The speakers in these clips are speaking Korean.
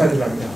합니다.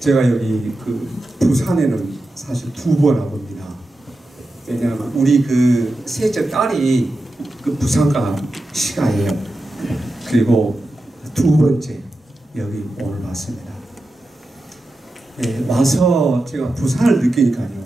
제가 여기 그 부산에는 사실 두 번 와봅니다. 왜냐하면 우리 그 셋째 딸이 그 부산가 시가예요. 그리고 두 번째 여기 오늘 왔습니다. 예, 와서 제가 부산을 느끼니까요.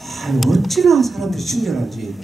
아, 어찌나 사람들이 친절한지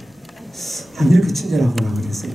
아, 이렇게 친절하구나 그랬어요.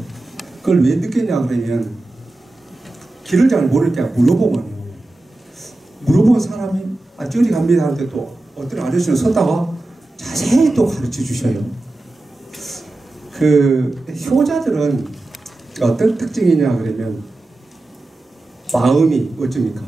그걸 왜 느꼈냐 그러면 길을 잘 모를 때 물어보면요. 물어본 사람이 아 저리 갑니다 하는데 또 어떤 아저씨는 섰다가 자세히 또 가르쳐 주셔요. 그 효자들은 어떤 특징이냐 그러면 마음이 어쩝니까?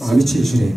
마음이 진실해요.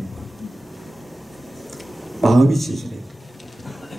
마음이 진실해요.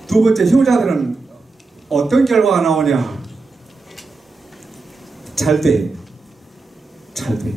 두 번째 효자들은 어떤 결과가 나오냐? 잘 돼. 잘 돼.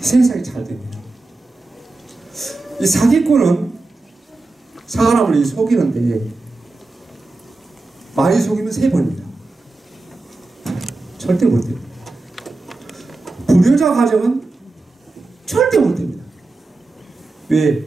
세상이 잘 됩니다. 이 사기꾼은 사람을 속이는데 많이 속이면 세 번입니다. 절대 못 돼요. 불효자 가정은 절대 못 됩니다. 왜?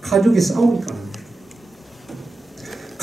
가족이 싸우니까.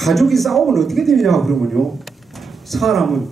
가족이 싸우면 어떻게 되느냐 그러면요. 사람은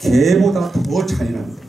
개보다 더 잔인합니다.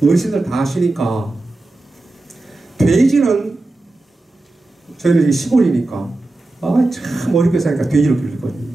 어르신들 다 아시니까 돼지는 저희는 시골이니까 아참 어렵게 사니까 돼지를 기르거든요.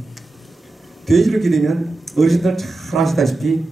돼지를 기르면 어르신들 잘 아시다시피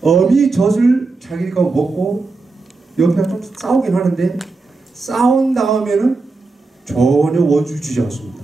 어미 젖을 자기가 먹고 옆에 좀 싸우긴 하는데 싸운 다음에는 전혀 원수 주지 않습니다.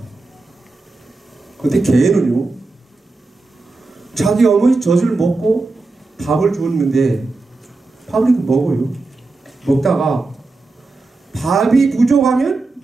근데 개는요 자기 어머니 젖을 먹고 밥을 줬는데 밥을 이렇게 먹어요. 먹다가 밥이 부족하면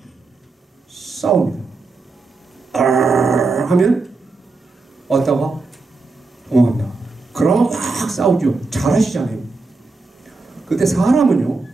싸웁니다. 아 하면 왔다가 도망갑니다. 그러면 확 싸우죠. 잘하시잖아요. 그때 사람은요,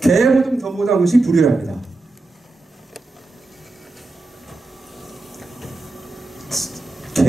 개보다 더 못한 것이 불효랍니다.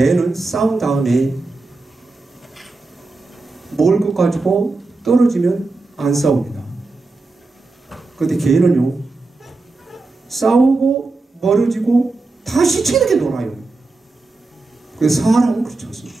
개는 싸운 다음에 먹을 것 가지고 떨어지면 안 싸웁니다. 근데 개는요, 싸우고 멀어지고 다시 치르게 놀아요. 그래서 사람은 그렇지 않습니다.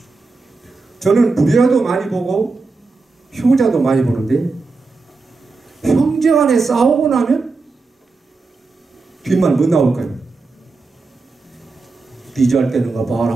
저는 불효도 많이 보고 효자도 많이 보는데 형제 간에 싸우고 나면 뒷말 못 나올까요? 비주할 때는 거 봐라.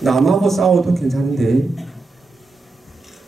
남하고 싸워도 괜찮은데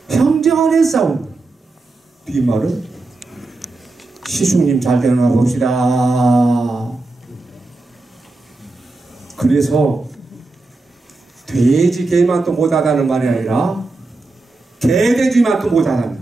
형제 간에 싸운다. 뒷말은 시숙님 잘 되나 봅시다. 그래서 돼지 개만 또 못하다는 말이 아니라 개돼지만 또 못하다는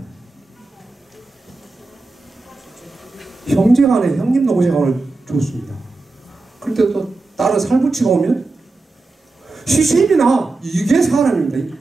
형제간에 형님 오늘 좋습니다. 그때 또 다른 살부치가 오면 시심이나 이게 사람입니다.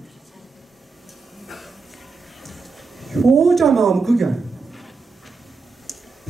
효자 마음 그게 아닙니다.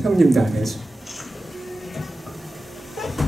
형님들 안에서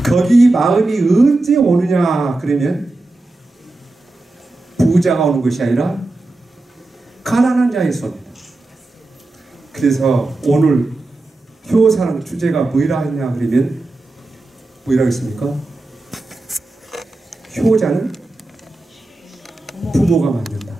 거기 마음이 언제 오느냐 그러면 부자가 오는 것이 아니라 가난한 자의 손이다. 그래서 오늘 효사랑 주제가 뭐라 했냐 그러면 뭐라고 했습니까? 효자는 부모가 만든다.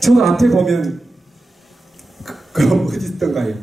저 앞에 보면 그, 그럼 어디 있던가요?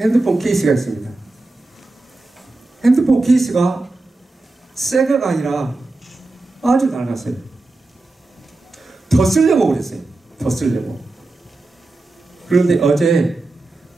핸드폰 케이스가 있습니다. 핸드폰 케이스가 새 거가 아니라 아주 낡았어요. 더 쓰려고 그랬어요. 더 쓰려고. 그런데 어제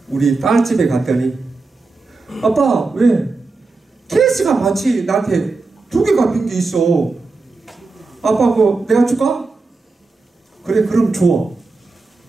우리 딸 집에 갔더니 아빠 왜 케이스가 마치 나한테 두 개가 빈 게 있어. 아빠 그거 내가 줄까? 그래 그럼 줘.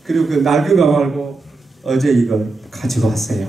그리고 그 날개가 말고 어제 이걸 가지고 왔어요.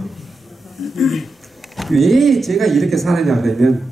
왜 제가 이렇게 사느냐 그러면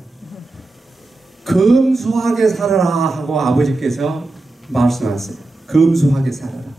검소하게 살아라 하고 아버지께서 말씀하세요. 검소하게 살아라.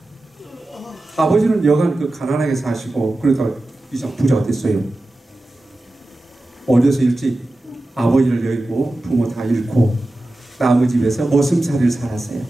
아버지는 여간 그 가난하게 사시고 그러다가 이상 부자가 됐어요. 어려서 일찍 아버지를 여의고 부모 다 잃고 남의 집에서 머슴살이를 살았어요.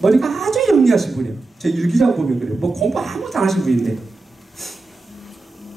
머리가 아주 영리하신 분이에요. 제 일기장 보면 그래요. 뭐 공부 아무것도 안 하신 분인데.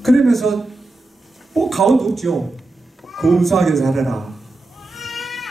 그러면서 뭐 가오도 없죠. 검소하게 살아라.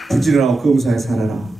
부지런하고 검소하게 살아라.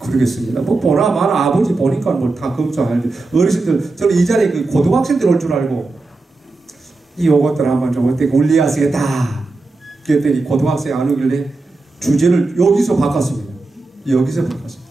그러겠습니다. 뭐 보나 마나 아버지 보니까 뭐다 검소하지. 어르신들 저는 이 자리에 그 고등학생들 올 줄 알고 이 요것들 한번 좀 어떻게 올리하시겠다. 그랬더니 고등학생 안 오길래 주제를 여기서 바꿨습니다. 여기서 바꿨습니다.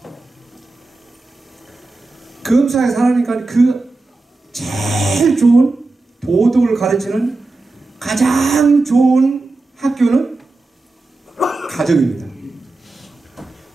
검사에 살아니까 그 제일 좋은 도덕을 가르치는 가장 좋은 학교는 가정입니다.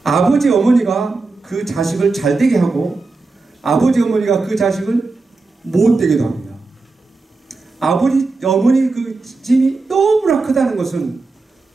아버지 어머니가 그 자식을 잘 되게 하고 아버지 어머니가 그 자식을 못 되게도 합니다. 아버지 어머니 그 집이 너무나 크다는 것은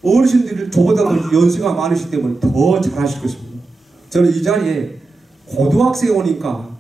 어르신들이 저보다도 연수가 많으시기 때문에 더 잘하실 것입니다. 저는 이 자리에 고등학생 오니까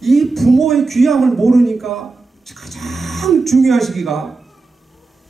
이 부모의 귀함을 모르니까 가장 중요한 시기가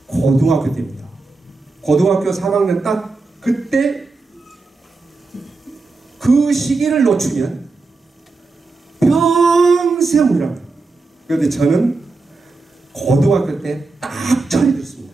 고등학교 때입니다. 고등학교 3학년 딱 그때 그 시기를 놓치면 평생 우리랍니다. 그런데 저는 고등학교 때 딱 철이 들었습니다.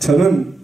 저는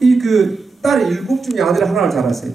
이 그 딸 일곱 중에 아들 하나를 자랐어요.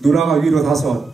누나가 위로 다섯,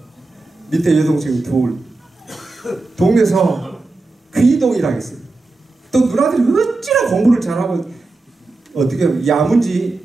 밑에 여동생이 둘. 동네에서 귀동이라 했어요. 또 누나들이 어찌나 공부를 잘하고 어떻게 야문지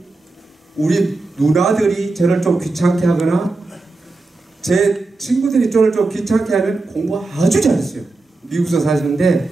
우리 누나들이 저를 좀 귀찮게 하거나 제 친구들이 저를 좀 귀찮게 하면 공부 아주 잘했어요. 미국에서 사시는데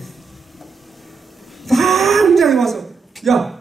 당장에 와서 야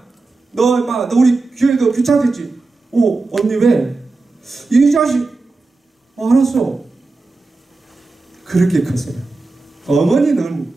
너 임마 너 우리 교회도 귀찮겠지? 어 언니 왜? 이 자식 어, 알았어 그렇게 컸어요. 어머니는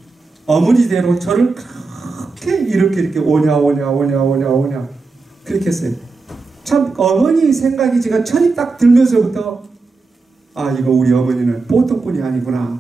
어머니대로 저를 그렇게 이렇게 이렇게 오냐 오냐 오냐 오냐 오냐 그렇게 했어요. 참 어머니 생각이 제가 철이 딱 들면서부터 아 이거 우리 어머니는 보통 분이 아니구나.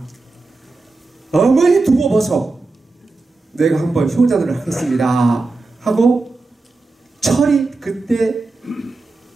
어머니 두고 벗어 내가 한번 효자들을 하겠습니다 하고 철이 그때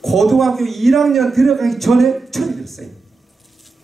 고등학교 1학년 들어가기 전에 철이 들었어요.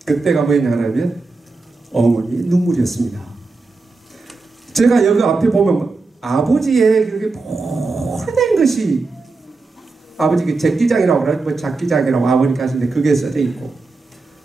그때가 뭐냐면 어머니 눈물이었습니다. 제가 여기 앞에 보면 아버지의 그게 오래된 것이 아버지 그 제기장이라고 그러죠. 뭐 작기장이라고 아버니까 하시는데 그게 써져 있고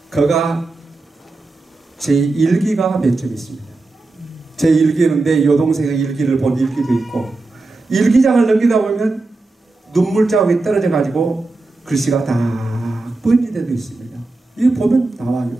그가 제 일기가 몇 점 있습니다. 제 일기는 내 여동생의 일기를 본 일기도 있고 일기장을 넘기다 보면 눈물 자국이 떨어져 가지고 글씨가 다 번지 데도 있습니다. 이거 보면 나와요.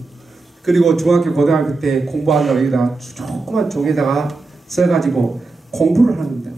그리고 중학교 고등학교 때 공부하려고 여기다 조그만 종에다가 써가지고 공부를 합니다.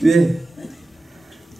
왜?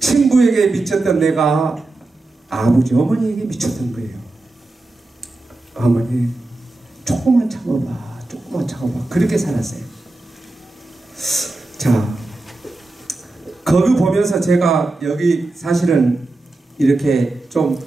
친구에게 미쳤던 내가 아버지 어머니에게 미쳤던 거예요. 어머니 조금만 참아봐 조금만 참아봐 그렇게 살았어요. 자 거기 보면서 제가 여기 사실은 이렇게 좀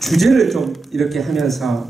주제를 좀 이렇게 하면서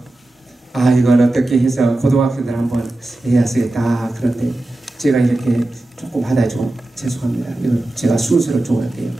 아 이걸 어떻게 해서 고등학생들 한번 해야 쓰겠다 그런데 제가 이렇게 조금 하다 좀 죄송합니다. 이거 제가 순서를 좀 할게요.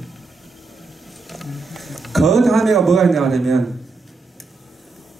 그 다음에가 뭐가 있냐 하면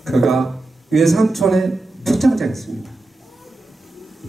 그가 외삼촌의 표창장이었습니다.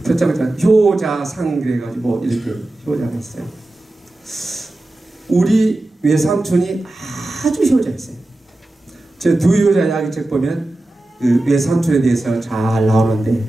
표창장 효자상 그래가지고 이렇게 효자가 있어요. 우리 외삼촌이 아주 효자였어요. 제 두 효자 이야기책 보면 그 외삼촌에 대해서 잘 나오는데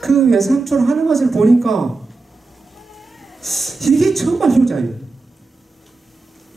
그 외삼촌 하는 것을 보니까 이게 정말 효자예요.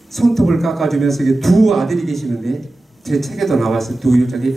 손톱을 깎아주면서 두 아들이 계시는데 제 책에도 나왔어요. 두 효자기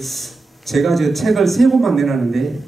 제가 저 책을 세 권만 내놨는데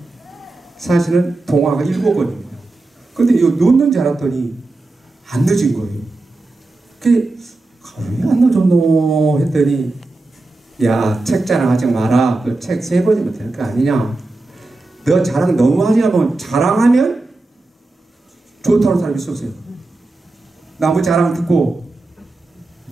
사실은 동화가 일곱 권입니다. 근데 이 넣는 줄 알았더니 안 늦은 거예요. 그게 왜안 넣어줬노 했더니 야, 책 자랑하지 마라. 그 책세 번이면 될 거 아니냐. 너 자랑 너무 하지 않으면 자랑하면 좋다는 사람이 있었어요. 나무 자랑 듣고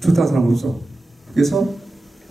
좋다는 사람 없어. 그래서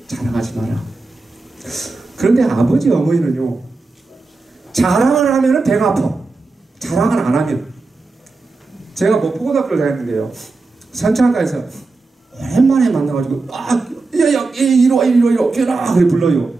자랑하지 마라. 그런데 아버지 어머니는요. 자랑을 하면은 배가 아파. 자랑을 안 하면. 제가 목포고등학교를 다녔는데요. 산창가에서 오랜만에 만나가지고 아, 야야, 이리 와, 이리 와, 이리 와, 깨라 그래 불러요.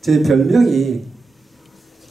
제 별명이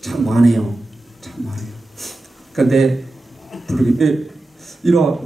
참 많아요. 참 많아요. 근데 이리 와,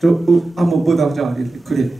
저 어, 한번 뭐다 하자. 그래.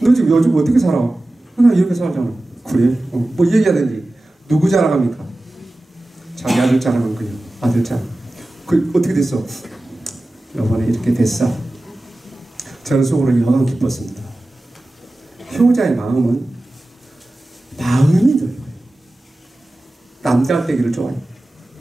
너 지금 요즘 어떻게 살아? 나 이렇게 살잖아. 그래? 어, 뭐 얘기하든지 누구 자랑합니까? 자기 아들 자랑한 거예요. 아들 자랑. 그 어떻게 됐어? 이번에 이렇게 됐어. 저는 속으로 여간 기뻤습니다. 효자의 마음은 마음이 넓어요. 남자 되기를 좋아해요.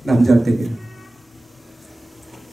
남자 되기를.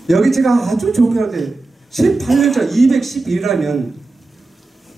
여기 제가 아주 할때 18년차 211이라면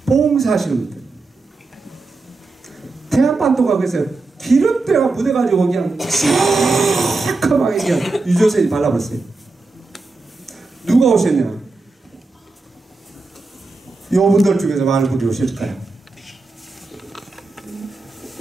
봉사하시는 분들. 태안반도가 그래서 기름때가 묻어가지고 그냥 새까맣게 그냥 유조선이 발라버렸어요. 누가 오셨냐? 여분들 중에서 많은 분들이 오실까요?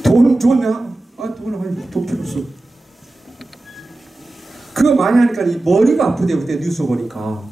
돈 줬냐? 아, 돈, 아니, 돈 필요 없어. 그거 많이 하니까 이 머리가 아프대요. 그때 뉴스 보니까.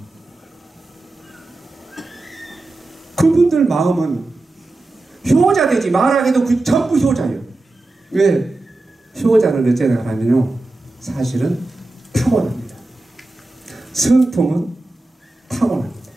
그분들 마음은 효자 되지 말하게도 그 전부 효자예요. 왜? 효자는 어째나 하면요. 사실은 타고납니다. 성품은 타고납니다.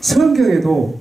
성경에도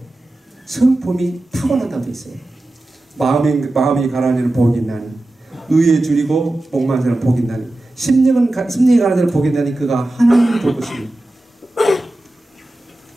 성품이 타고난다고 돼 있어요. 마음이, 마음이 가라앉는 복이 있나니 의에 줄이고 복만 사는 복이 있나니 심령은 심령이 가라앉는 복이 있나니 그가 하나님을 볼 것입니다.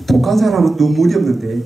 독한 사람은 눈물이 없는데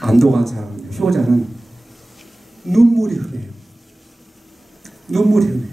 안 독한 사람은 효자는 눈물이 흐려요. 눈물이 흐려요.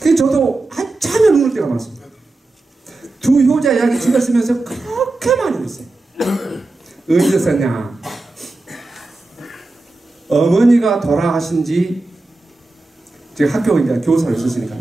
그 저도 한참을 우는 때가 많습니다. 두 효자 이야기 책을 쓰면서 그렇게 많이 울었어요. 어디서 썼냐? 어머니가 돌아가신 지 제가 학교 이제 교사를 썼으니까요.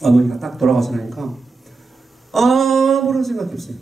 어머니가 딱 돌아가서 나니까 아무런 생각이 없어요.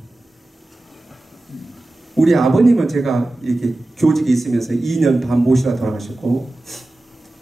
우리 아버님은 제가 이렇게 교직에 있으면서 2년 반 모시다 돌아가셨고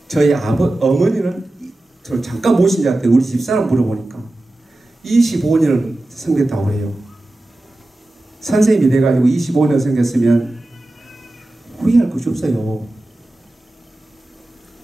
저희 아버 어머니는 저 잠깐 모신 지한테 우리 집사람 물어보니까 25년을 생겼다고 그래요. 선생님이 돼가지고 25년 생겼으면 후회할 것이 없어요.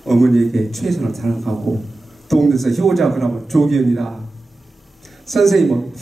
어머니에게 최선을 다하고 동네에서 효자 그러면 조기현이다. 선생님은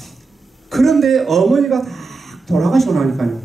그런데 어머니가 다 돌아가시고 나니까요.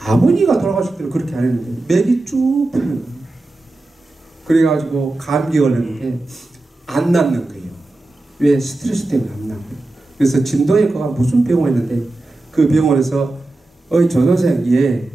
아버니가 돌아가실 때는 그렇게 안 했는데 맥이 쭉 거예요. 그래가지고 감기 걸렸는데 안 낫는 거예요. 왜? 스트레스 때문에 안 낫는 거예요. 그래서 진도에 그가 무슨 병원 있는데 그 병원에서 어이 조 선생 예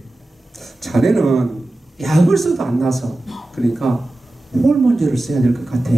자네는 약을 써도 안 나서 그러니까 호르몬제를 써야 될 것 같아.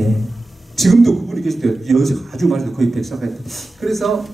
지금도 그분이 계실 때 연세가 아주 많은데 거의 백사가 있대. 그래서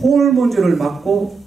호르몬제를 맞고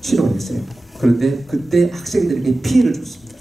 치료했어요. 그런데 그때 학생들에게 피해를 줬습니다.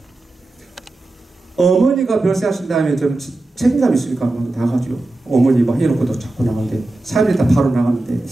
어머니가 별세하신 다음에 좀 책임감 있으니까 막 나가죠. 어머니 막 해놓고도 자꾸 나가는데 3일 있다 바로 나갔는데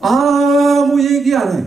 아무 얘기 안 해.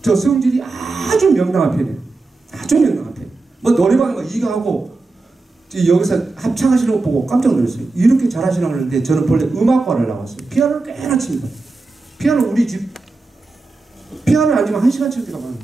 저 성질이 아주 명랑한 편이에요. 아주 명랑한 편. 뭐 노래방 뭐 이거 하고 여기서 합창하시는 거 보고 깜짝 놀랐어요. 이렇게 잘하시나 그러는데 저는 본래 음악과를 나왔어요. 피아노를 꽤나 칩니다. 피아노 우리 집 피아노 앉으면 한 시간 칠 때가 많아요.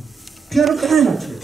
피아노 꽤나 잘 쳐요.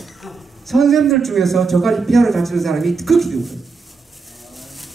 선생님들 중에서 저까지 피아노 잘 치는 사람이 극히 드물어요.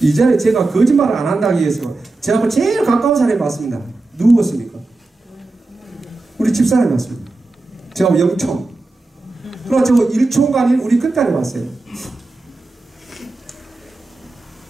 이 자리에 제가 거짓말을 안 한다기 위해서 제하고 제일 가까운 사람이 맞습니다. 누구였습니까? 우리 집사람이 맞습니다. 제가 영총. 그러나 저 일총관인 우리 끝까지 왔어요.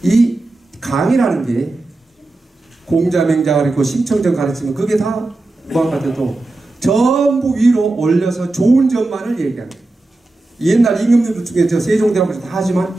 이 강이라는 게 공자맹자가 있고 심청정 가르치면 그게 다 무엇 같아도 전부 위로 올려서 좋은 점만을 얘기하는 옛날 임금님들 중에 저 세종대왕까지 다 하지만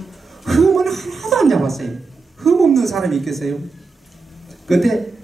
흠은 하나도 안 잡았어요. 흠 없는 사람이 있겠어요? 근데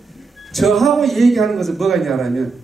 저하고 얘기하는 것은 뭐가 있냐면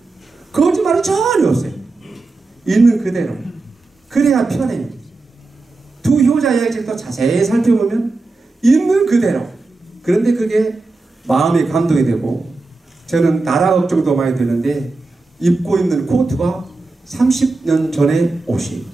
거짓말이 전혀 없어요. 있는 그대로. 그래야 편해요. 두 효자 이야기책도 자세히 살펴보면 있는 그대로. 그런데 그게 마음의 감동이 되고 저는 나라 걱정도 많이 되는데 입고 있는 코트가 30년 전에 옷이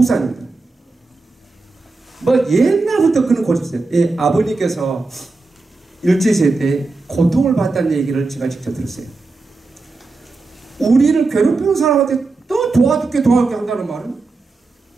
목사입니다. 뭐 옛날부터 그는 고쳤어요. 예, 아버님께서 일제시대 때 고통을 받다는 얘기를 제가 직접 들었어요. 우리를 괴롭히는 사람한테 또 도와줄게 도와줄게 한다는 말은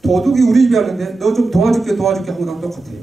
도둑이 우리 집에 왔는데 너 좀 도와줄게 도와줄게 하는 거랑 똑같아요.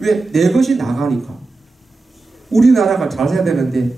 왜? 내 것이 나가니까. 우리나라가 잘 돼야 되는데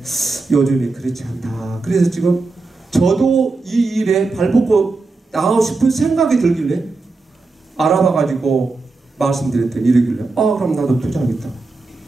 요즘에 그렇지 않다. 그래서 지금 저도 이 일에 발벗고 나가고 싶은 생각이 들길래 알아봐가지고 말씀드렸더니 이러길래 아 그럼 나도 투자하겠다.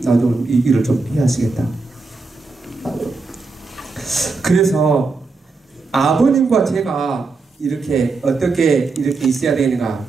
나도 이 일을 좀 해야지겠다. 그래서 아버님과 제가 이렇게 어떻게 이렇게 있어야 되는가?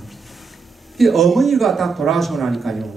어머니가 딱 돌아가시고 나니까요.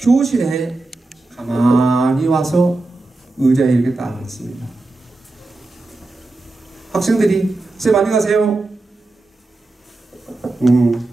교실에 가만히 와서 의자에 이렇게 딱 앉습니다. 학생들이 쌤 안녕히 가세요. 음.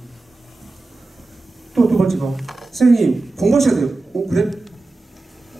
또 두 번째가 선생님 공부하셔야 돼요 어 그래?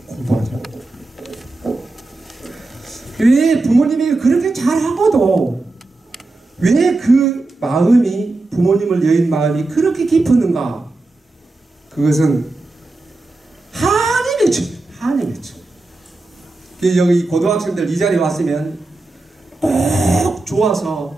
공부하자 왜 부모님이 그렇게 잘하고도 왜 그 마음이 부모님을 여인 마음이 그렇게 깊었는가? 그것은 한이 맺혀 한이 맺혀 여기 고등학생들 이 자리에 왔으면 꼭 좋아서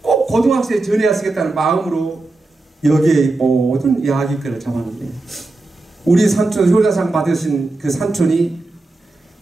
꼭 고등학생 전해야 쓰겠다는 마음으로 여기에 모든 이야기거리를 잡았는데 우리 삼촌 효자상 받으신 그 삼촌이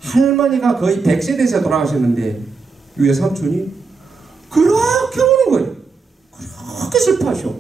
할머니가 거의 100세 돼서 돌아가셨는데 위에 삼촌이 그렇게 우는 거예요. 그렇게 슬퍼하셔.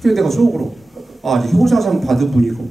그래서 내가 속으로 아 효자상 받은 분이고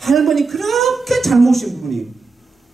할머니 그렇게 잘못신 분이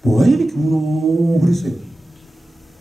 왜 이렇게 우노 그랬어요.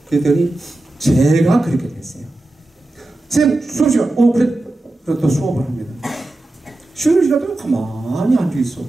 그랬더니 제가 그렇게 됐어요. 쌤 수업 시간 어 그래 또 수업을 합니다. 쉬는 시간도 가만히 앉아 있어.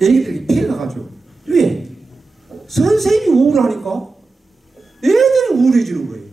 애기들이 피해가 가죠. 왜? 선생님이 우울하니까 애들이 우울해지는 거예요.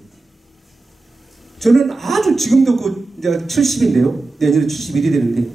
저는 아주 지금도 그 이제 70인데요. 내년에 71이 되는데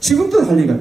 지금도 달리가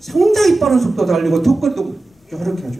상당히 빠른 속도 달리고 턱걸도 이렇게 하죠.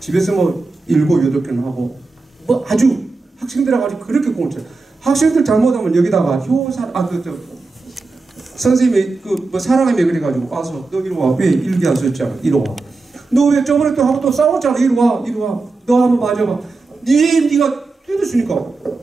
집에서 뭐 일곱 여덟 개는 하고 뭐 아주 학생들하고 그렇게 공을 쳐요. 학생들 잘못하면 여기다가 효사 아그저 선생님이 그뭐 사랑의 그래 가지고 와서 너 이리 와왜 일기 안 썼잖아 이리 와 너 왜 저번에 또 하고 또 싸웠잖아. 이리 와. 이리 와너 한번 맞아봐. 네 네가 때렸으니까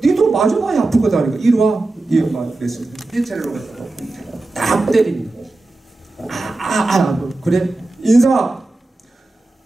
니도 맞아봐야 아프거든 하니까. 이리 와. 이리 와 그랬습니다. 해체를 딱 때립니다. 아아아 아, 아, 그래? 인사.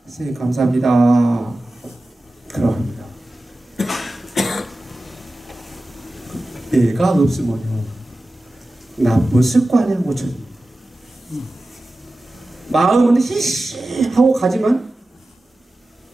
선생님 감사합니다. 그러합니다. 내가 없으면요 나쁜 습관이야 고쳐 마음은 히히 하고 가지만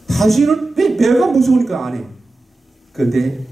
다시는 왜 매가 무서우니까 안 해. 근데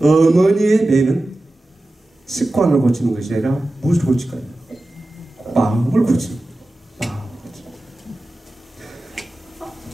어머니의 매는 습관을 고치는 것이 아니라 무엇을 고칠까요? 마음을 고치는 마음을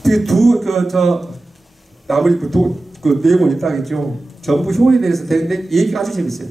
고치는 두, 그, 저, 나머지 그, 도, 그 내용은 있다겠죠. 전부 효에 대해서 되는데 얘기 아주 재밌어요.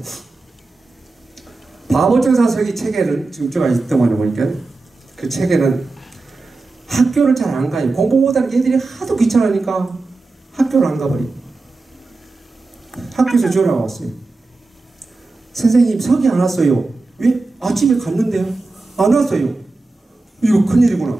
바보정사석이 책에는 지금 제가 있던 보니까 그 책에는 학교를 잘 안 가요. 공부 못하는 애들이 하도 귀찮으니까 학교를 안 가버려요. 학교에서 전화가 왔어요. 선생님 석이 안 왔어요. 왜? 아침에 갔는데요. 안 왔어요. 이거 큰일이구나.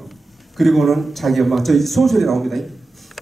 그리고는 자기 엄마, 저 소설이 나옵니다.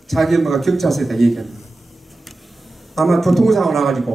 자기 엄마가 경찰서에다 얘기합니다. 아마 교통사고 나가지고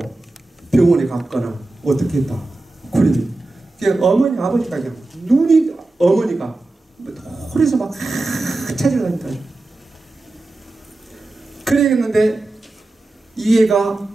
병원에 갔거나 어떻게 했다. 그러니 어머니 아버지가 그냥 눈이 어머니가 홀에서 막 찾으려니까 그래야겠는데 이해가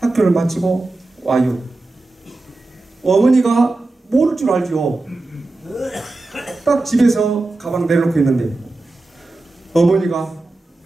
학교를 마치고 와요. 어머니가 모를 줄 알죠. 딱 집에서 가방 내려놓고 있는데 어머니가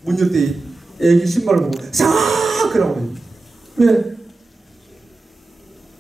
문 열 때 애기 신발을 보고 싹 그러고 왜?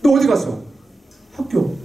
너 어디 갔어? 학교.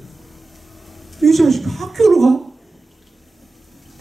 이 자식 학교로 가?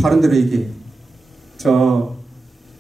다른 데로 얘기해. 저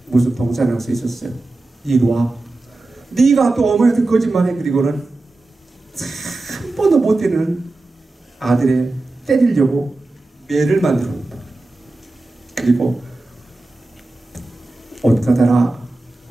무슨 동산에 서 있었어요. 이리 와. 네가 또 어머니한테 거짓말해. 그리고는 한 번도 못 되는 아들의 때리려고 매를 만들어 놓다. 그리고 옷 가다라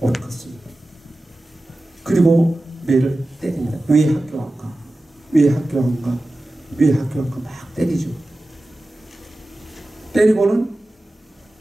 옷 걷습니다. 그리고 매를 때립니다. 왜 학교 안 가? 왜 학교 안 가? 왜 학교 안 가? 막 때리죠. 때리고는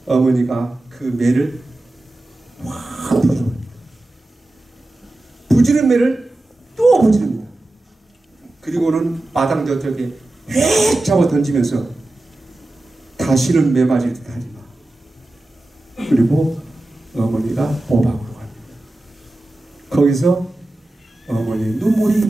어머니가 그 매를 확 부르 부지런 매를 또 부지릅니다. 그리고는 마당 저쪽에 휙 잡아 던지면서 다시는 매 맞을 듯 하지 마. 그리고 어머니가 오방으로 갑니다. 거기서 어머니 눈물이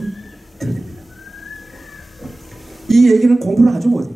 들립니다. 이 얘기는 공부를 아주 못해요.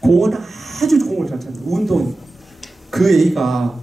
공은 아주 공을 잘 찬다. 운동. 그 얘기가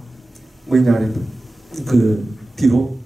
뭐냐면 그 뒤로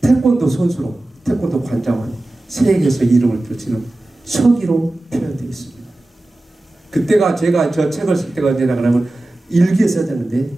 태권도 선수로 태권도 관장으로 세계에서 이름을 붙이는 서기로 표현되어 있습니다. 그때가 제가 저 책을 쓸 때가 언제나 그러면 일기에 써졌는데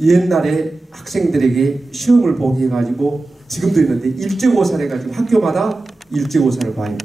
옛날에 학생들에게 시험을 보게 해가지고 지금도 있는데 일제고사를 해가지고 학교마다 일제고사를 봐요.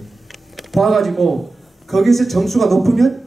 봐가지고 거기서 점수가 높으면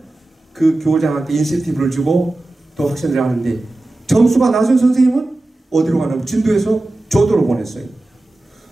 그 교장한테 인센티브를 주고 또 학생들이 하는데 점수가 낮은 선생님은 어디로 가냐면 진도에서 조도로 보냈어요.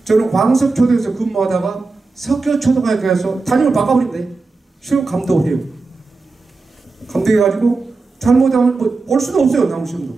저는 광석초등에서 근무하다가 석교초등학교 에서 담임을 바꿔버린다. 시험 감독을 해요. 감독해가지고 잘못하면 뭐볼 수도 없어요. 나무 시험도.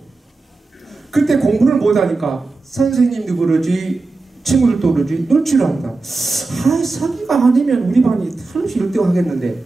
그때 공부를 못하니까 선생님도 그러지 친구들도 그러지 눈치를 한다. 아 사기가 아니면 우리 반이 틀림없이 1등 하겠는데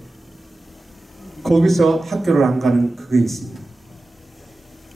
거기서 학교를 안 가는 그게 있습니다.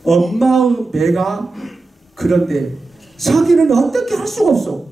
엄마의 배가 그런데 사기는 어떻게 할 수가 없어.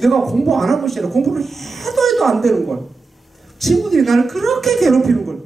내가 공부 안 한 것이 아니라 공부를 해도 해도 안 되는 걸. 친구들이 나를 그렇게 괴롭히는 걸.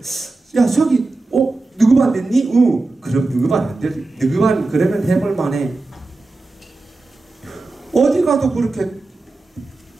야, 저기, 어, 누구 반 됐니? 응. 그럼 누구 반안 되지. 누구 반 그러면 해볼 만해. 어디 가도 그렇게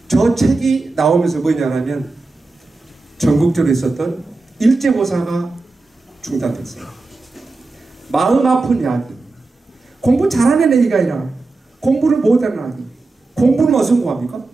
저 책이 나오면서 뭐냐면 전국적으로 있었던 일제고사가 중단됐어요. 마음 아픈 이야기. 공부 잘하는 애가 아니라 공부를 못하는 아기. 공부는 어디서 공부합니까?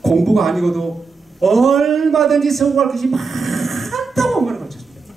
공부가 아니고도 얼마든지 성공할 것이 많다고 엄마는 가르쳤습니다.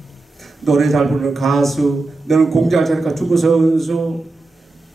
노래 잘 부르는 가수, 너는 공장 잘하니까 축구 선수,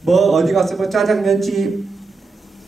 뭐 어디 가서 뭐 짜장면집,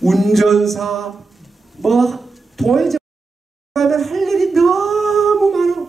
운전사, 뭐 도회장 가면 할 일이 너무 많아.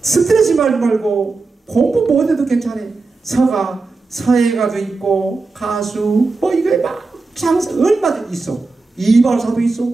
스트레스 말지 말고 공부 못해도 괜찮아. 서가 서예가도 있고 가수 뭐 이거 막 장사 얼마든지 있어. 이발사도 있어.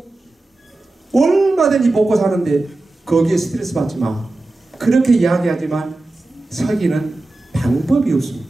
얼마든지 먹고 사는데 거기에 스트레스 받지 마. 그렇게 이야기하지만 서기는 방법이 없습니다.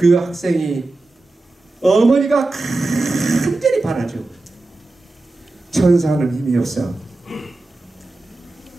그 학생이 어머니가 간절히 바라죠. 천사는 힘이 없어.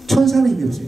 천사는 힘이 없어요.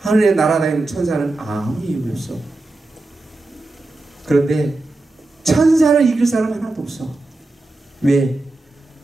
하늘에 날아다니는 천사는 아무 힘이 없어. 그런데 천사를 이길 사람 하나도 없어. 왜?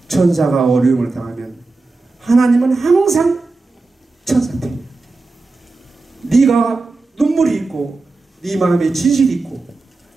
천사가 어려움을 당하면 하나님은 항상 천사 편이야. 네가 눈물이 있고 네 마음에 진실이 있고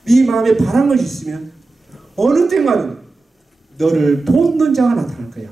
네 마음에 바란 것이 있으면 어느 때만은 너를 돕는 자가 나타날 거야.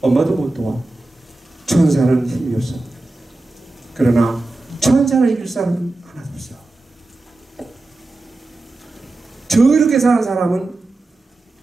엄마도 못 도와. 천사는 힘이 없어. 그러나 천사를 이길 사람은 하나도 없어. 저렇게 사는 사람은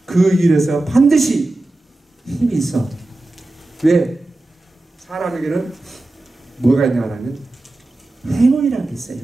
그 일에서 반드시 힘이 있어. 왜? 사람에게는 뭐가 있냐면 행운이라는 게 있어요.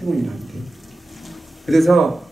행운이라는 게. 그래서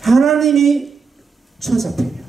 하나님이 천사편이야.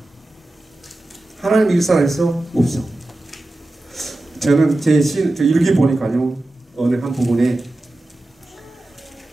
하나님 사람 있어? 없어. 저는 제 시, 저 일기 보니까요. 어느 한 부분에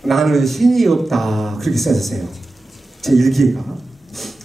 나는 신이 없다. 그렇게 써졌어요. 제 일기가.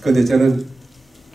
그런데 저는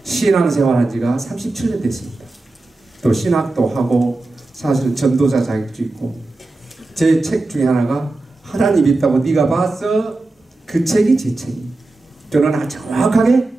신앙 생활한 지가 37년 됐습니다. 또 신학도 하고 사실은 전도자 자격도 있고 제 책 중에 하나가 하나님 있다고 네가 봤어? 그 책이 제 책이. 저는 정확하게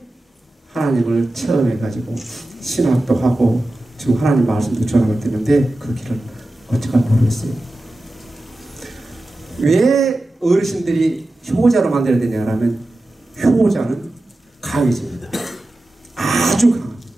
하나님을 체험해가지고 신학도 하고 지금 하나님 말씀도 전하고 있는데 그 길은 어찌가 모르겠어요. 왜 어르신들이 효자로 만들어야 되냐면 효자는 강해집니다. 아주 강합니다.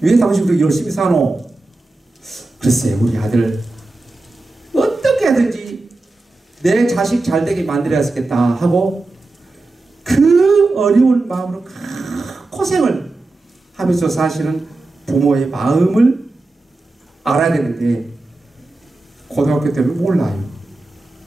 왜 당신 그렇게 열심히 사노? 글쎄 우리 아들 내 자식 잘 되게 만들어야겠다 하고 그 어려운 마음으로 고생을 하면서 사실은 부모의 마음을 알아야 되는데 고등학교 때는 몰라요.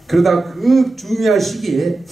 그러다 그 중요한 시기에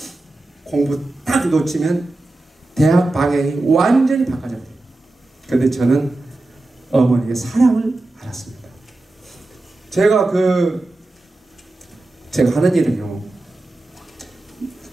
공부 딱 놓치면 대학 방향이 완전히 바꿔져요. 그런데 저는 어머니의 사랑을 알았습니다. 제가 그 제가 하는 일은요.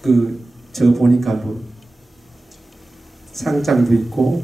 그 저 보니까 뭐 상장도 있고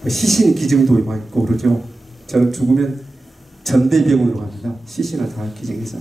뭐 시신 기증도 있고 그러죠. 저는 죽으면 전대병원으로 갑니다. 시신을 다 기증해서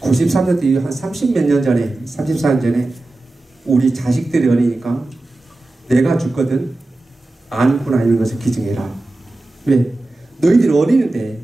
93년 때 한 30몇 년 전에 34년 전에 우리 자식들이 어리니까 내가 죽거든 안구나 이런 것을 기증해라. 왜? 너희들이 어리는데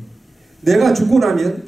내가 죽고 나면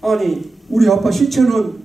아니 우리 아빠 시체는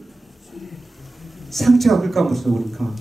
상처가 끌까 무서우니까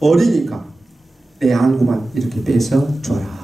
어리니까 내 안구만 이렇게 빼서 줘라.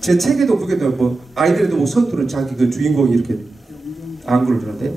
제 책에도 그게도 뭐 아이들도 뭐 선두는 자기 그 주인공이 이렇게 안구를 주는데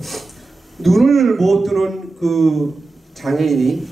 눈을 못 뜨는 그 장애인이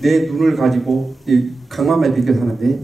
내 눈을 가지고 이 강만만 비교 하는데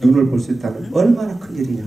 눈을 볼 수 있다는 얼마나 큰 일이냐.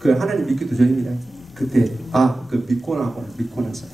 그 하나님 믿기도 전입니다. 그때 아 그 믿고 나고 믿고 나서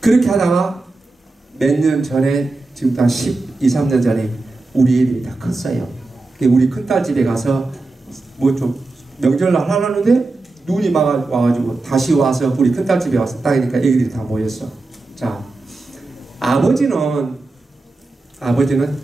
그렇게 하다가 몇 년 전에 지금 다 12, 3년 전에 우리 애들이 다 컸어요. 우리 큰딸 집에 가서 뭐 좀 명절날 하려는데 눈이 막 와가지고 다시 와서 우리 큰딸 집에 와서 딱이니까 애기들이 다 모였어. 자 아버지는 아버지는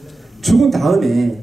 죽은 다음에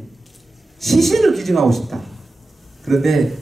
시신을 기증하고 싶다. 그런데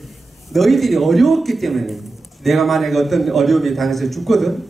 너희들이 어려웠기 때문에 내가 만약에 어떤 어려움이 당해서 죽거든.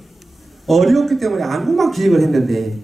어려웠기 때문에 안구만 기획을 했는데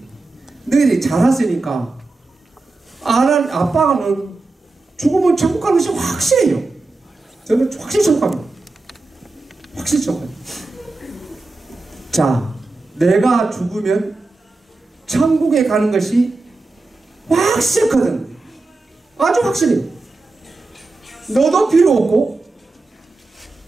너희들이 자랐으니까 아는 아빠는 죽으면 천국 가는 것이 확실해요. 저는 확실히 천국 갑니다. 확실히 천국 갑니다. 자, 내가 죽으면 천국에 가는 것이 확실거든. 아주 확실해. 너도 필요 없고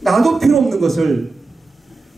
나도 필요 없는 것을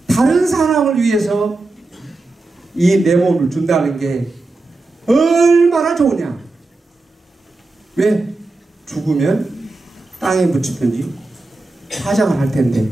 다른 사람을 위해서 이 내 몸을 준다는 게 얼마나 좋으냐. 왜? 죽으면 땅에 묻히든지 화장을 할 텐데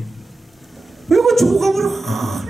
왜그 가면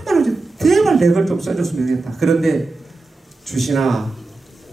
얼마나 대발 내 걸 좀 써줬으면 되겠다. 그런데 주신아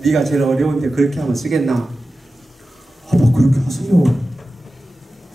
네가 제일 어려운데 그렇게 하면 쓰겠나? 아, 뭐 그렇게 하세요.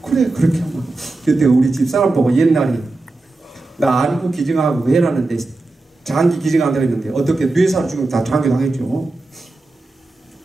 그래 그렇게 하면 그때 우리 집사람 보고 옛날에 나 안구 기증하고 해놨는데 장기 기증 안 되는데 어떻게 뇌사를 죽으면 다 장기 당했죠.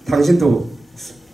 당신도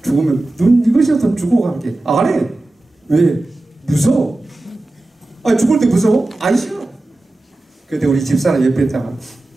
죽으면 눈 이것이어서 죽고 가는 게안 해. 왜? 무서워. 아 죽을 때 무서워? 아니 싫어. 그때 우리 집사람 옆에 있다가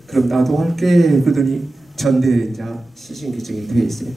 그럼 나도 할게 그러더니 전대 이제 시신 기증이 돼 있어요.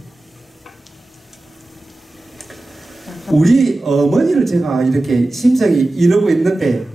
우리 어머니를 제가 이렇게 심성이 이러고 있는데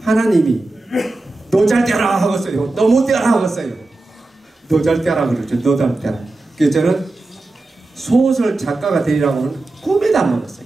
하나님이 너잘 때라 하겠어요. 너못 때라 하겠어요. 너잘 때라 그러죠. 너잘 때라. 그래서 저는 소설 작가가 되리라고는 꿈에도 안 먹었어요.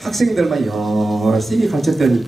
학생들만 열심히 가르쳤더니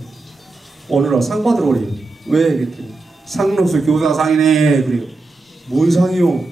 오늘은 상 받으러 오래요. 왜? 그랬더니 상록수 교사상이네. 그래요. 뭔 상이요?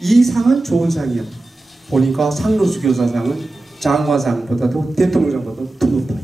이 상은 좋은 상이야. 보니까 상록수 교사상은 장관상보다도 대통령상보다도 더 높아요.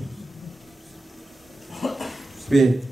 왜?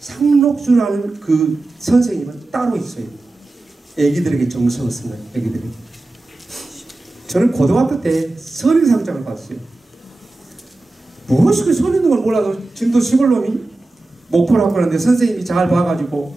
상록수라는 그 선생님은 따로 있어요. 애기들에게 정성을 쓴 거예요. 애기들에게. 저는 고등학교 때 선인상장을 받았어요. 무엇이 그걸 몰라도 진도 시골놈이 목포를 하고 하는데 선생님이 잘 봐가지고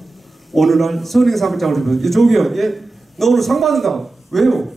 어느 날 선행상장을 주면 저기요 예, 너 오늘 상 받는다. 왜요?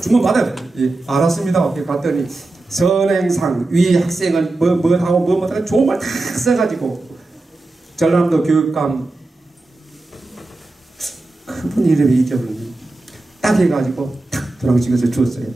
주문 받아야 돼. 예, 알았습니다. 갔더니 선행상 위 학생은 뭐, 뭐 하고 뭐뭐 좋은 말 다 써가지고 전남도 교육감 그분 이름이 잊어버렸네. 딱 해가지고 탁 도랑찍어서 주었어요.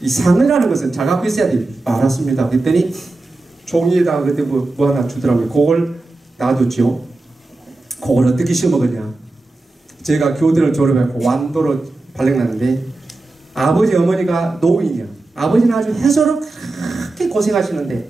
이 상이라는 것은 잘 갖고 있어야 돼. 알았습니다. 그랬더니 종이에다가 그때 뭐, 뭐 하나 주더라고요. 그걸 놔두죠. 그걸 어떻게 씌워먹었냐. 제가 교대를 졸업했고 완도로 발령났는데 아버지 어머니가 노인이야. 아버지는 아주 해소로 그렇게 고생하시는데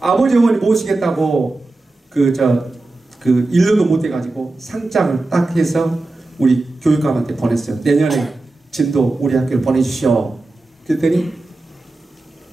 아버지 어머니 모시겠다고 그 저그 일년도 못 돼가지고 상장을 딱 해서 우리 교육감한테 보냈어요. 내년에 진도 우리 학교를 보내주시오. 그랬더니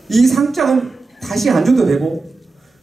이 상장은 다 다시 안 줘도 되고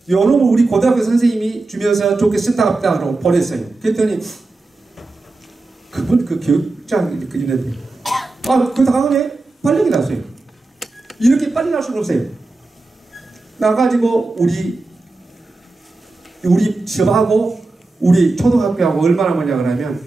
요놈을 우리 고등학교 선생님이 주면서 좋게 쓴다 갑다라고 보냈어요. 그랬더니 그분 그 교육장 그 있는데 아그 다음에 발령이 났어요. 이렇게 빨리 날 수는 없어요. 나가지고 우리 우리 집하고 우리 초등학교하고 얼마나 멀냐 그러면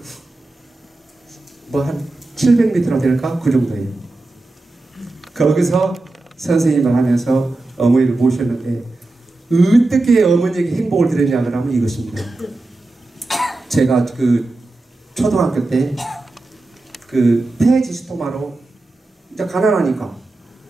뭐한 700m나 될까 그 정도예요. 거기서 선생님을 하면서 어머니를 모셨는데 어떻게 어머니에게 행복을 드렸냐 그러면 이것입니다. 제가 그 초등학교 때 그 폐지 스토마로 이제 가난하니까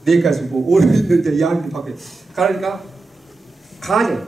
내일까지 뭐 오래 있는데 이야기 밖에 가니까 가재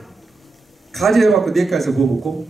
가재 해갖고 내일까지 구워 먹고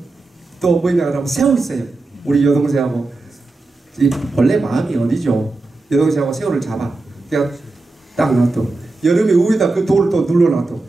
또 뭐냐 그러면 새우 있어요. 우리 여동생하고 이 원래 마음이 어디죠? 여동생하고 새우를 잡아. 그냥 딱 놔둬. 여름에 위에다 그 돌을 또 눌러놔둬.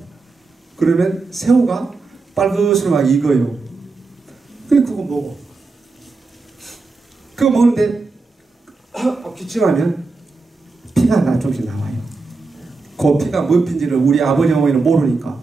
그러면 새우가 빨그스로 막 익어요. 그래 그거 먹어. 그거 먹는데 어, 기침하면 피가 나 조금씩 나와요. 그 피가 뭔 피인지를 우리 아버지 어머니는 모르니까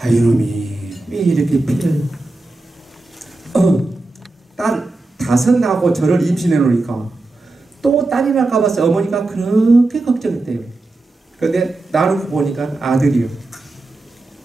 아 이놈이 왜 이렇게 피를 어, 딸 다섯 나고 저를 임신해 놓으니까 또 딸이 날까 봐서 어머니가 그렇게 걱정했대요. 근데 나누고 보니까 아들이요.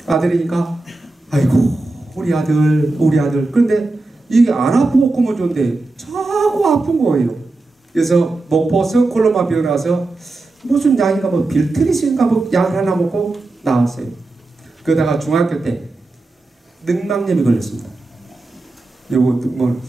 아들이니까 아이고 우리 아들 우리 아들 그런데 이게 안 아프고 그면 좋은데 자꾸 아픈 거예요. 그래서 목포 서 콜로마 병원 가서 무슨 약인가 뭐 빌트리스인가 뭐 약을 하나 먹고 나왔어요. 그러다가 중학교 때 늑막염이 걸렸습니다. 요거 뭐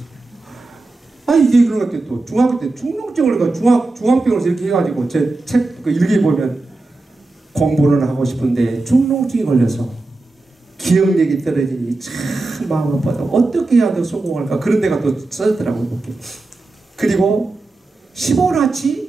아, 이게 그런 것 같아. 또 중학교 때 중농증을 그 중학, 중학병원에서 이렇게 해가지고 제 책 그 일기 보면 공부는 하고 싶은데 중농증이 걸려서 기억력이 떨어지니 참 마음 아파다. 어떻게 해야 더 성공할까? 그런 데가 또 써졌더라고요. 그리고 15나치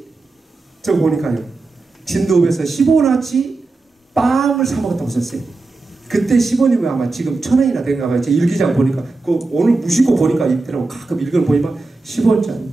저 보니까요. 진도읍에서 15나치 빵을 사 먹었다고 썼어요. 그때 10원이면 아마 지금 천 원이나 된가 봐요. 제 일기장 보니까 그 오늘 무심코 보니까 있더라고. 가끔 읽을 보니까 10원짜리.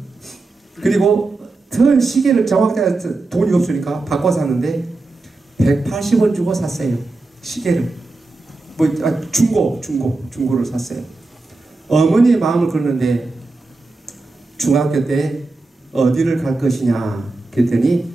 그리고 턴 시계를 정확하게 돈이 없으니까 바꿔 샀는데 180원 주고 샀어요. 시계를. 뭐 아, 중고 중고 중고를 샀어요. 어머니의 마음을 걷는데 중학교 때 어디를 갈 것이냐 그랬더니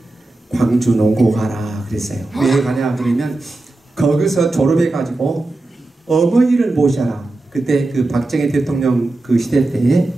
광주 농고 가라 그랬어요. 왜 가냐 그러면 거기서 졸업해 가지고 어머니를 모셔라. 그때 그 박정희 대통령 그 시대 때에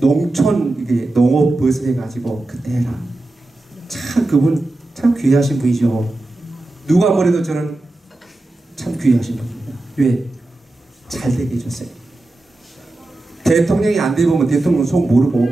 농촌 이게 농업 버스 해가지고 그때 해라. 참 그분 참 귀하신 분이죠. 누가 뭐래도 저는 참 귀하신 분입니다. 왜? 잘 되게 해줬어요. 대통령이 안 되보면 대통령 속 모르고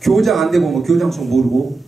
교장 안 되보면 교장 속 모르고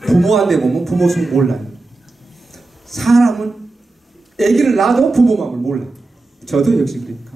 부모 안 되보면 부모 속 몰라요. 사람은 아기를 낳아도 부모 마음을 몰라. 저도 역시 그러니까.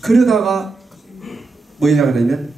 그러다가 뭐냐 그러면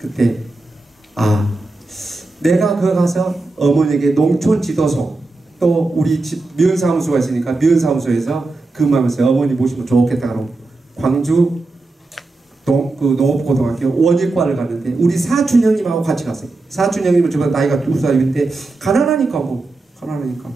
그때 아 내가 그 가서 어머니에게 농촌 지도소 또 우리 집 면사무소가 있으니까 면사무소에서 근무하면서 어머니 모시면 좋겠다 그러고 광주 농, 그 농업고등학교 원예과를 갔는데 우리 사촌 형님하고 같이 갔어요. 사촌 형님은 저보다 나이가 두 살인데 가난하니까 뭐 가난하니까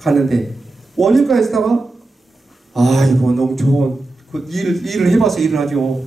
갔는데 원예과에 있다가 아이고 농촌 그 일, 일을 해봐서 일을 하죠.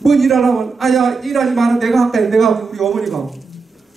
뭐 일하려면 아야 일하지 마라. 내가 할까? 내가 우리 어머니가.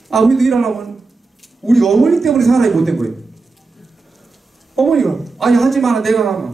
아 우리도 일하려면 우리 어머니 때문에 사람이 못 된 거예요. 어머니가 아니 하지 마라. 내가 하마.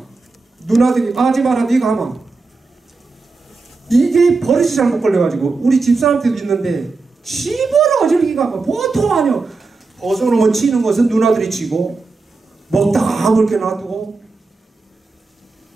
누나들이 하지 마라. 네가 하마. 이게 버릇이 잘못 걸려가지고 우리 집사람들도 있는데 집을 어질기가 보통 아니요. 벗어놓으면 치는 것은 누나들이 치고 먹다가 아무렇게 놔두고.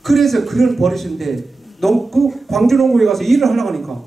그래서 그런 버릇인데 농, 그 광주 농구에 가서 일을 하려고 하니까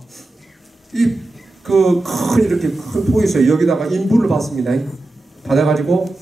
이 그 큰 이렇게 큰 폭에서 여기다가 인분을 받습니다. 받아가지고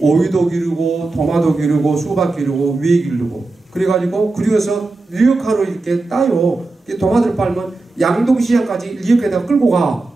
오이도 기르고 토마토 기르고 수박 기르고 위 기르고 그래가지고 그리고서 리어카로 이렇게 따요. 토마토를 빨면 양동시장까지 리어카에다가 끌고 가.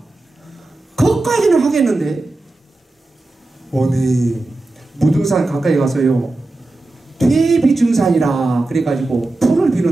거기까지는 하겠는데 어느 무등산 가까이 가서요. 퇴비 증산이라 그래가지고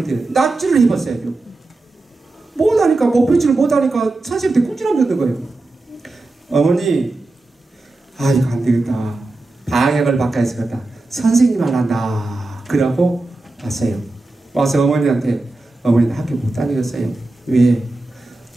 비는데 낫지를 해봤어요. 못하니까 목표치를 못하니까 선생님한테 꾸지람 듣는 거예요. 어머니 아 이거 안 되겠다. 방역을 바꿔야 되겠다. 선생님 할란다. 그러고 왔어요. 와서 어머니한테 어머니는 학교 못 다니겠어요. 왜?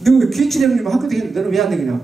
너 귀치령님 학교 다니는데 너는 왜안 다니냐?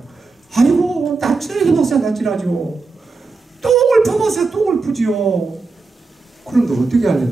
아이고 낯질하게 봤어요 낯질하죠. 똥을 퍼봤어요 똥을 푸지요. 그럼 너 어떻게 할래?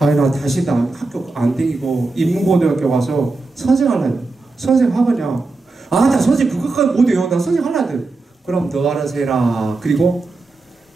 아니 나 다시 나 학교 안 다니고 인문고등학교 가서 선생 할래. 선생 하거냐? 아나 선생 그것까지 못해요. 나 선생 할래. 그럼 너 알아서 해라. 그리고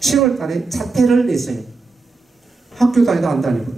7월 달에 자퇴를 냈어요. 학교 다니다 안 다니고.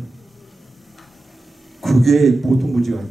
그게 보통 문제가 아니야.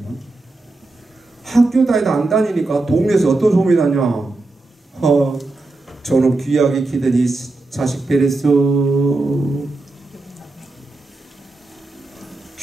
학교 다니다 안 다니니까 동네에서 어떤 소문이 나냐. 어, 저는 귀하게 키더니 자식 베랬어.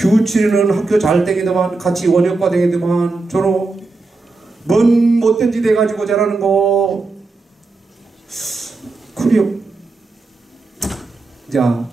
규치는 학교 잘 댕기더만 같이 원역과 댕기더만 저는 뭔 못된 짓 해가지고 자라는 거. 그래요 자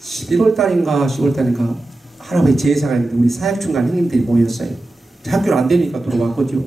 11월 달인가 10월 달인가 할아버지 제사가 있는데 우리 사역중간 형님들이 모였어요. 학교를 안 되니까 들어왔거죠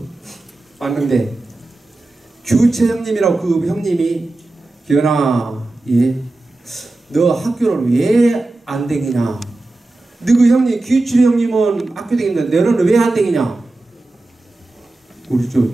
왔는데 규채 형님이라고 그 형님이 기현아 예 너 학교를 왜 안 댕기냐 너그 형님 귀추 형님은 학교 다니는데 너는 왜 안 다니냐? 우리 저그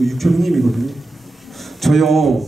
육촌 형님이거든요. 저요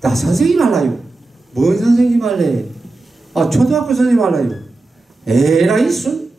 나 선생님 할라요. 뭔 선생님 할래? 아 초등학교 선생님 할라요. 에라이 순?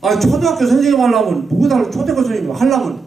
아 초등학교 선생님 하려면 누구다 초등학교 선생님 하려면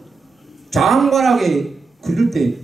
장관하게 그릴 때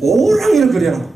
호랑이를 그려라.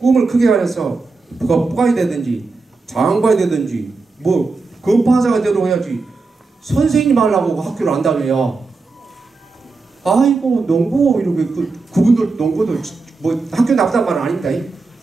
꿈을 크게 가려서 법관이 되든지 장관이 되든지 뭐 검파사가 되도록 해야지. 선생님 하려고 학교를 안 다녀야. 아이고 농구 이렇게 그, 그분들 농구도 뭐 학교 나쁘단 말은 아닙니다.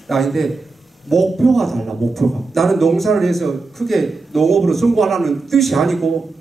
아닌데 목표가 달라 목표가. 나는 농사를 해서 크게 농업으로 성공하라는 뜻이 아니고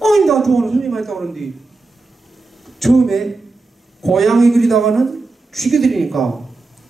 아니 나 좋아하는 했다고 그러는데 처음에 고양이 그리다가는 쥐게 들이니까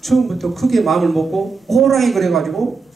처음부터 크게 마음을 먹고 호랑이 그려가지고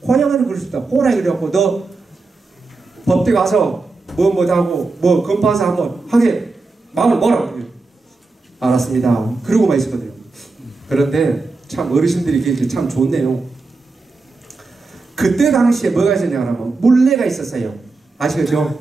고양이를 그릴 수 있다. 호랑이 그래갖고 너 법대 가서 뭐 뭐하고 뭐 검파사 한번 하게 마음을 먹으라고 알았습니다. 그러고만 있었거든요. 그런데 참 어르신들이 계실 참 좋네요. 그때 당시에 뭐가 있었냐 하면 물레가 있었어요. 아시겠죠?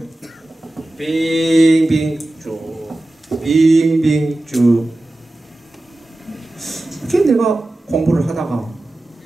빙빙 쭉 빙빙 쭉 이렇게 내가 공부를 하다가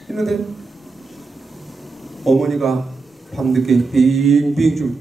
했는데 어머니가 밤늦게 빙빙 쭉,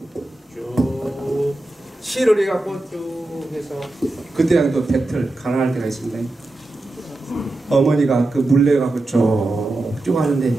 쭉 시를 해갖고 쭉 해서 그때는 또 배틀 가난할 때가 있습니다. 어머니가 그 물레 갖고 쭉쭉 하는데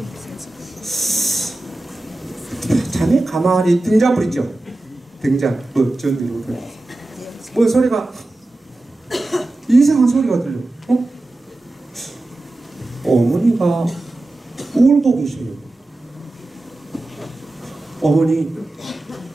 자네 가만히 등잡을 있죠. 등잡 뭐 전등으로 뭐 소리가 이상한 소리가 들려. 어? 어머니가 울고 계셔요. 어머니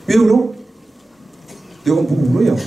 왜 울어? 내가 뭐 울어요?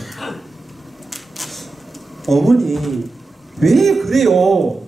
어머니 왜 그래요?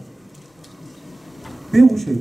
왜 우셔요?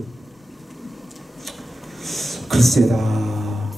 글쎄다.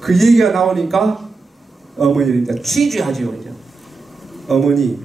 그 얘기가 나오니까 어머니를 이제 취주하죠. 이제. 어머니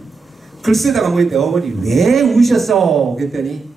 글쎄다가 뭐인데 어머니 왜 우셨어? 그랬더니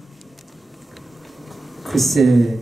글쎄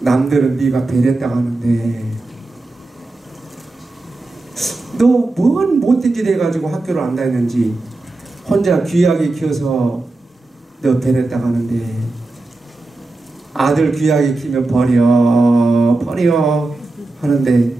남들은 네가 배렸다가하는데 너 뭔 못된 짓 해가지고 학교를 안 다녔는지 혼자 귀하게 키워서 너 배렸다가하는데 아들 귀하게 키면 버려 버려 하는데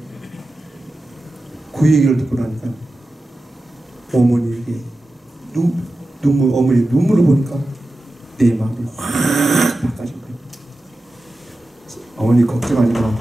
그 얘기를 듣고 나니까 어머니에게 눈, 눈물 어머니 눈물을 보니까 내 마음이 확 바꿔진 거예요. 어머니 걱정하지 마.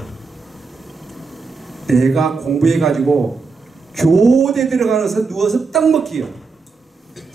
내가 공부해가지고 교대 들어가서 누워서 떡 먹기요.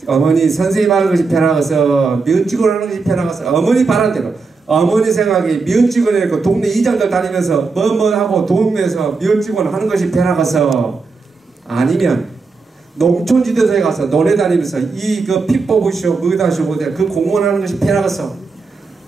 어머니 선생님 하는 것이 편하고서 면 찍으러 하는 것이 편하고서 어머니 바란 대로 어머니 생각에 면 찍어내고 동네 이장들 다니면서 뭐뭐 하고 동네에서 면 찍어 하는 것이 편하고서 아니면 농촌지도서에 가서 노래 다니면서 이그피 뽑으시오 뭐다시오 뭐다 그 공무원하는 것이 편하겠어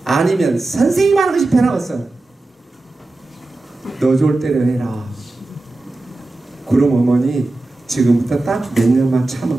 아니면 선생님 하는 것이 편하겠어 너 좋을 때를 해라 그럼 어머니 지금부터 딱 몇 년만 참아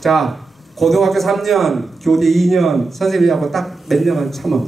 자 고등학교 3년 교대 2년 선생님하고 딱 몇 년만 참아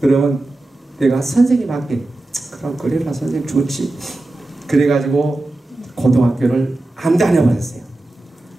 그러면 내가 선생님 할게. 그럼 그래라 선생님 좋지. 그래가지고 고등학교를 안 다녀버렸어요.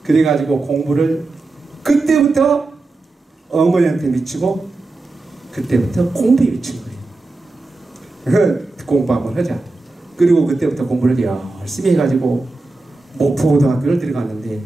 그래가지고 공부를 그때부터 어머니한테 미치고 그때부터 공부에 거예요. 공부 한번 하자. 그리고 그때부터 공부를 열심히 해가지고 목포고등학교를 들어갔는데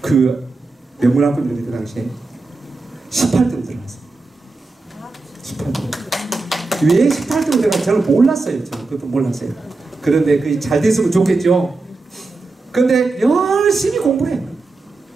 그 명문학교인데 그 당시에 18등 들어갔어요. 18등. 왜 18등 들어갔는지 저는 몰랐어요. 저는 그것도 몰랐어요. 그런데 그잘 됐으면 좋겠죠. 근데 열심히 공부해.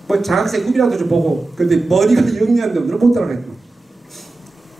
뭐 장학생 후비라도 좀 보고. 근데 머리가 영리한 놈들은 못 따라가겠고.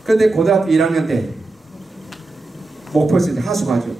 근데 고등학교 1학년 때 목포에서 이제 하수 가죠.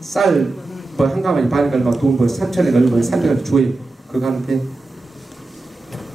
쌀, 뭐, 한 가마니 반이 걸고 돈 뭐, 3천에 걸고 300원 줘요. 그거 하는데,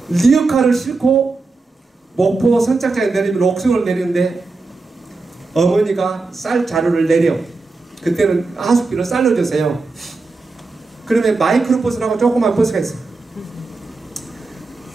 리어카를 싣고 목포 선착장에 내리면 옥성을 내리는데, 어머니가 쌀 자루를 내려. 그때는 하숙비를 쌀로 주세요. 그러면 마이크로 버스라고 조그만 버스가 있어요.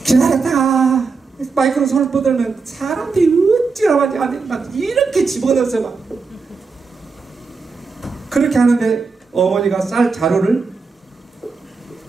기다렸다가 마이크로 손을 뻗으면 사람들이 어찌라고 하지 막 이렇게 집어넣어서 막 그렇게 하는데 어머니가 쌀 자루를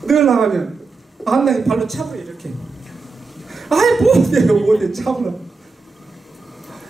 늘 나가면 한 명이 발로 차고 이렇게. 아이 뭔데요 뭔데 차고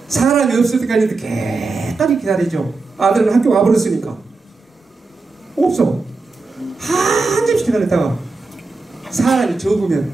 사람이 없을 때까지 깨끗이 기다리죠. 아들은 학교 가버렸으니까. 없어. 한참씩 기다렸다가 사람이 적으면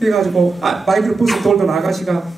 그래가지고 아, 마이크로 버스 돌던 아가씨가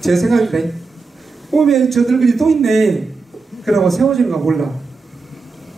제 생각인데 오면 저 늙은이 또 있네. 그러고 세워지는가 몰라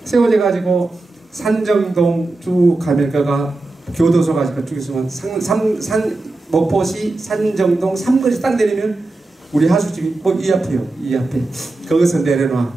세워져 가지고 산정동 쭉 가면 그가 교도소 가지고 쭉 있으면 산, 산, 산 목포시 산정동 삼거리 딱 내리면 우리 하수집이 뭐 이 앞에요 이 앞에. 거기서 내려놔.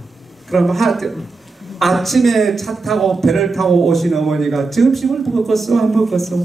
그럼 하, 아침에 차 타고 배를 타고 오신 어머니가 점심을 먹었어 안 먹었어?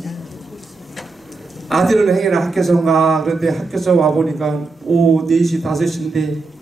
아들은 행여나 학교에서 가 그런데 학교에서 와보니까 오후 4시 5시인데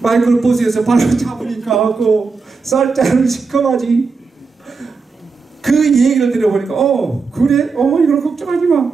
마이크로 버스에서 발로 잡으니까 하고 쌀자를 시커하지. 그 얘기를 들어보니까 어 그래? 어머니 그럼 걱정하지 마.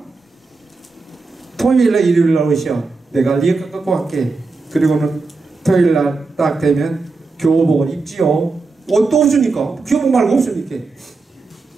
토요일날 일요일날 오셔. 내가 리어카 갖고 갈게. 그리고는 토요일날 딱 되면 교복을 입지요. 옷도 없으니까. 교복 말고 없으니까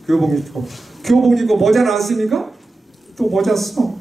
교복 입고. 교복 입고 모자는 안 쓰니까 또 모자 써.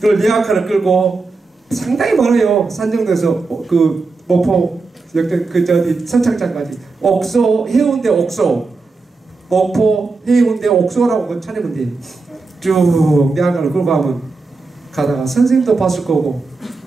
그걸 리아카를 끌고 상당히 멀어요. 산정도에서 그 목포 그 저기 선착장까지. 옥소 해운대 옥소. 목포 해운대 옥소라고 그 찾으면 돼쭉 리아카를 끌고 가면 가다가 선생님도 봤을 거고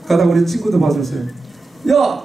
가다가 우리 친구도 봤었어요. 야!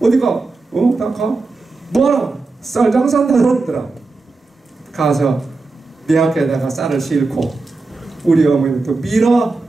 어디 가? 어? 나 가? 뭐하러? 쌀 장사한다 그러더라. 가서 내 학교에다가 쌀을 싣고 우리 어머니 또 밀어.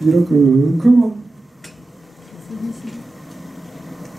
밀어 끙끙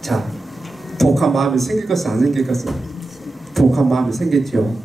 자 독한 마음이 생길 것은 안 생길 것은? 독한 마음이 생겼죠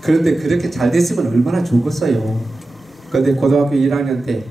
그런데 그렇게 잘 됐으면 얼마나 좋겠어요. 그런데 고등학교 1학년 때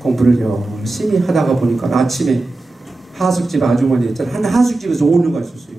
공부를 열심히 하다가 보니까 아침에 하숙집 아주머니 있잖아. 한 하숙집에서 오는 거 있었어요.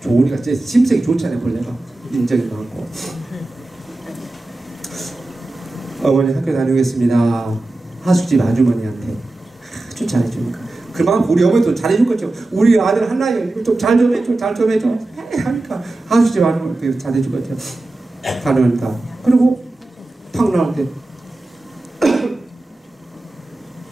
좋으니까 제 심색이 좋잖아요 본래가. 인정이 많고. 어머니 학교 다니겠습니다. 하숙집 아주머니한테 아주 잘해주니까. 그만큼 우리 어머니도 잘해줄 거죠. 우리 아들 한나이 좀잘 좀 해줘 잘 좀 해줘. 하니까 하숙집 아주머니 잘해줄 거죠 다녀오니까 그리고 탁 나올 때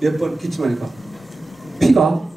몇 번 기침하니까 피가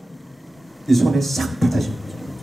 이 손에 싹 받아져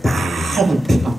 빨간 피가.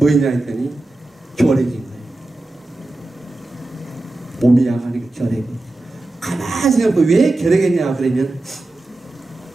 뭐냐 했더니 결핵인 거예요. 몸이 약하니까 결핵이 가만히 생각해보면 왜 결핵했냐 그러면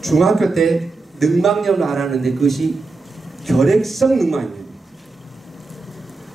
중학교 때 능망염을 알았는데 그것이 결핵성 능망이에요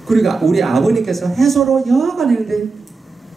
그러니까 우리 아버님께서 해소로 여간 했는데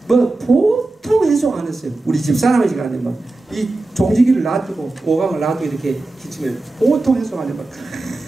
뭐 보통 해소 안 했어요. 우리 집사람이지가 않는 막이 종지기를 놔두고 오강을 놔두고 이렇게 기치면 보통 해소 안 해봐.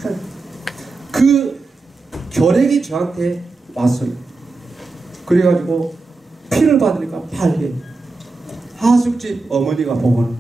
그 결핵이 저한테 왔어요. 그래가지고 피를 받으니까 팔게 하숙집 어머니가 보고는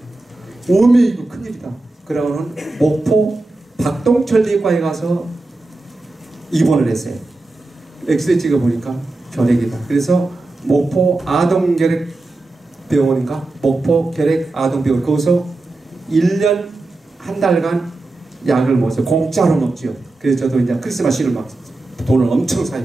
오메 이거 큰일이다. 그러고는 목포 박동철리과에 가서 입원을 했어요. 엑스레이 찍어보니까 결핵이다. 그래서 목포 아동결핵병원인가? 목포 결핵아동병원 거기서 1년 한 달간 약을 먹어요 공짜로 먹지요. 그래서 저도 이제 크리스마스를 막 돈을 엄청 사요.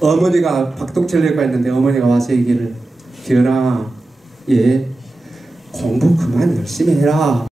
어머니가 박동철 내과 했는데 어머니가 와서 얘기를 기현아, 예, 공부 그만 열심히 해라.